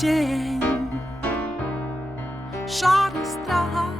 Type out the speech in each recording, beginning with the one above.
cień, szary strach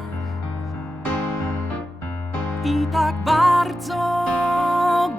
i tak bardzo,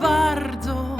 bardzo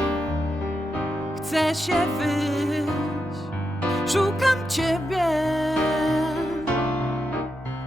chcę się wyjść. Szukam ciebie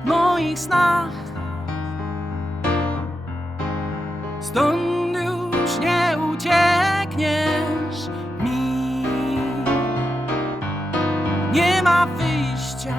w moich snach. Stąd już nie uciekniesz Nie ma wyjścia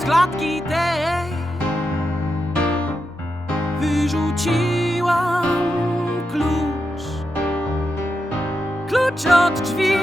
z klatki tej. Wyrzuciłam klucz, klucz od drzwi.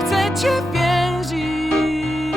Chcę cię więzić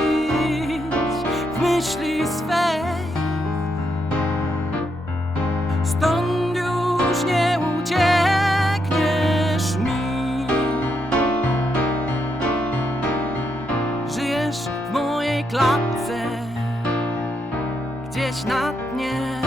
w myśli swej. Stąd na dnie,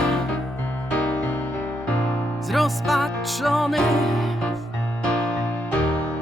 zrozpaczony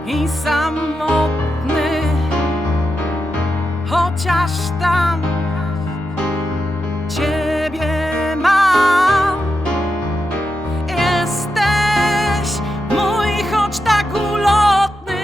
i samotny, chociaż tam ciebie mam. Jesteś mój, choć tak ulotny,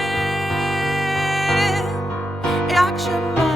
jak się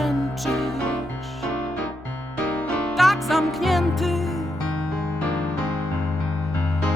zamknięty.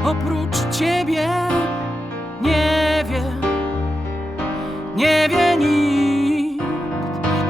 Oprócz ciebie nie wie, nie wie nikt.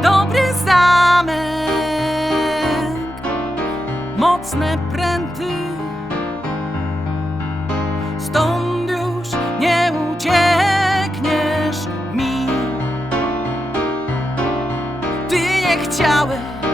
Dobry zamek, mocne pręty. Stąd już nie uciekniesz mi. Ty nie chciałeś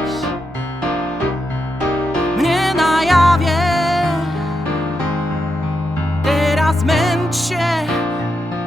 Teraz męcz się,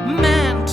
męcz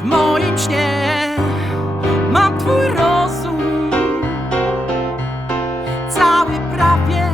w moim śnie. Mam twój rozum, cały prawie.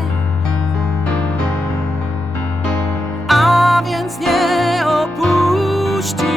a więc nie opuścisz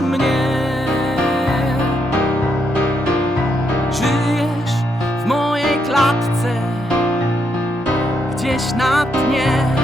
mnie. Żyjesz w mojej klatce, gdzieś na dnie,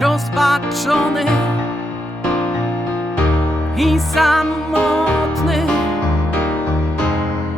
zrozpaczony i samotny,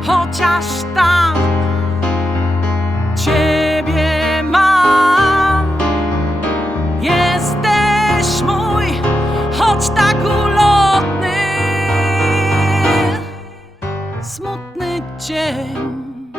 chociaż tam ciebie mam. Jesteś mój, choć tak ulotny. Smutny dzień,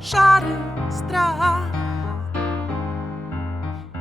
szary strach.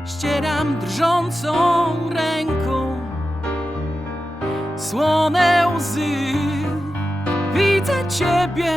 Ścieram drżącą ręką słone łzy. Widzę ciebie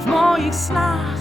w moich snach.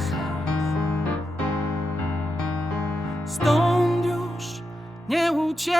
Stąd już nie uciekniesz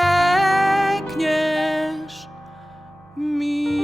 mi.